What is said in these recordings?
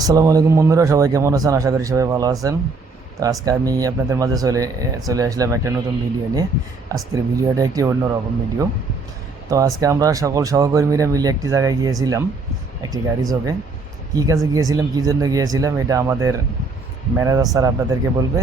আসসালামু আলাইকুম বন্ধুরা, সবাই কেমন আছেন? আশা করি সবাই ভালো আছেন। তো আজকে আমি আপনাদের মাঝে চলে চলে আসলাম একটা নতুন ভিডিও নিয়ে। আজকের ভিডিওটা একটি অন্যরকম ভিডিও। তো আজকে আমরা সকল সহকর্মীরা মিলে একটি জায়গায় গিয়েছিলাম, একটি গাড়ি যোগে। কী কাজে গিয়েছিলাম, কী জন্য গিয়েছিলাম, এটা আমাদের ম্যানেজার স্যার আপনাদেরকে বলবে।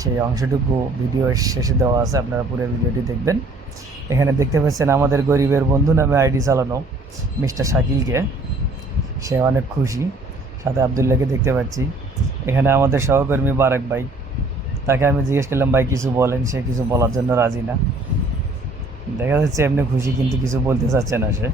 সেই অংশটুকু ভিডিও শেষে দেওয়া আছে, আপনারা পুরো ভিডিওটি দেখবেন। এখানে দেখতে পাচ্ছেন আমাদের গরিবের বন্ধু নামে আইডি চালানো মিস্টার শাকিলকে। সে অনেক খুশি। সাথে আবদুল্লাহকে দেখতে পাচ্ছি। এখানে আমাদের সহকর্মী বারাক ভাই। তাকে আমি জিজ্ঞেস করলাম, ভাই, কিছু বলেন? সে কিছু বলার জন্য রাজি না। দেখা যাচ্ছে এমনি খুশি, কিন্তু কিছু বলতে চাচ্ছে না সে।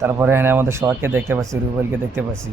তারপরে এখানে আমাদের সোহাগকে দেখতে পাচ্ছি, রুবেলকে দেখতে পাচ্ছি।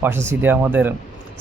পাশের সিটে আমাদের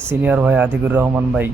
সিনিয়র ভাই আতিকুর রহমান ভাই।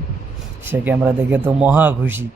সে ক্যামেরা দেখে তো মহা খুশি।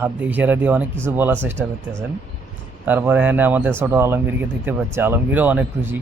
হাত দিয়ে ইশারা দিয়ে অনেক কিছু বলার চেষ্টা করতেছেন। তারপরে এখানে আমাদের ছোটো আলমগীরকে দেখতে পাচ্ছি। আলমগীরও অনেক খুশি।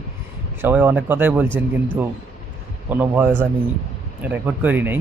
সবাই অনেক কথাই বলছেন, কিন্তু কোনো ভয়েস আমি রেকর্ড করি নাই।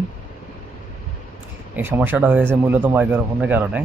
এই সমস্যাটা হয়েছে মূলত মাইক্রোফোনের কারণে।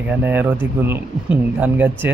এখানে রতিকুল গান গাচ্ছে,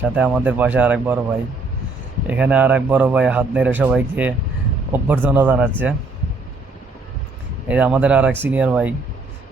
সাথে আমাদের পাশে আর এক বড় ভাই। এখানে আর এক বড় ভাই হাত নেড়ে সবাইকে অভ্যর্থনা জানাচ্ছে। এই আমাদের আর এক সিনিয়র ভাই,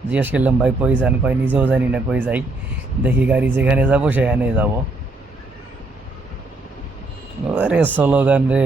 জিজ্ঞেস করলাম, ভাই, কই যান? কই? নিজেও জানি না কই যাই। দেখি গাড়ি যেখানে যাব সেখানেই যাব। রে ওরে স্লোগান রে।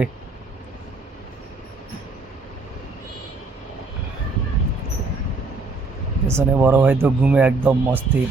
পেছনে বড় ভাই তো ঘুমে একদম মস্তির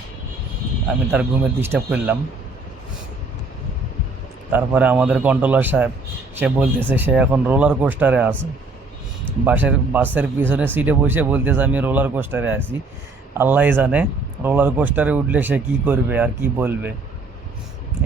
আমি তার ঘুমে ডিস্টার্ব করলাম। তারপরে আমাদের কন্ট্রোলার সাহেব, সে বলতেছে, সে এখন রোলার কোস্টারে আছে। বাসের বাসের পিছনে সিটে বসে বলতেছে, আমি রোলার কোস্টারে আছি। আল্লাহই জানে রোলার কোস্টারে উঠলে সে কি করবে আর কি বলবে।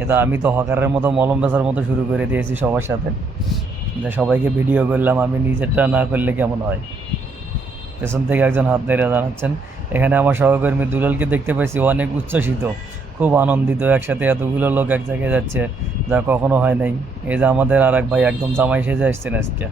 এটা আমি তো হকারের মতো, মলম বেচার মতো শুরু করে দিয়েছি সবার সাথে। যে সবাইকে ভিডিও করলাম, আমি নিজেরটা না করলে কেমন হয়? পেছন থেকে একজন হাত নেড়ে জানাচ্ছেন এখানে আমার সহকর্মী দুলালকে দেখতে পাইছি, অনেক উচ্ছ্বসিত। খুব আনন্দিত, একসাথে এতগুলো লোক এক জায়গায় যাচ্ছে, যা কখনো হয় নাই। এই যে আমাদের আর এক ভাই, একদম জামাই সেজে আসছেন আজকে।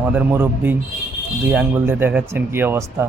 আমাদের মুরব্বী দুই আঙ্গুল দিয়ে দেখাচ্ছেন কি অবস্থা।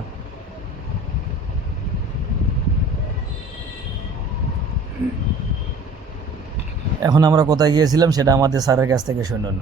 এখন আমরা কোথায় গিয়েছিলাম, সেটা আমাদের স্যারের কাছ থেকে শুনুন।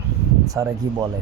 স্যারে কি বলে?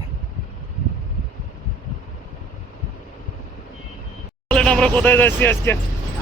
বলেন আমরা কোথায় যাচ্ছি আজকে?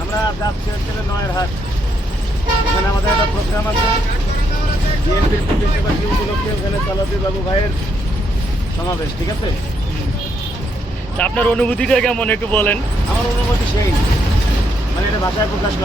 আমরা যাচ্ছি হচ্ছে নয়ের হাট এখানে আমাদের একটা প্রোগ্রাম আছে। বিএনপির প্রতিষ্ঠা বার্ষিকী উপলক্ষে ওখানে সালাদি বাবু ভাইয়ের সমাবেশ ঠিক আছে? তা আপনার অনুভূতিটা কেমন একটু বলেন। আমার অনুভূতি সেই। মানে এটা ভাষায় প্রকাশ করা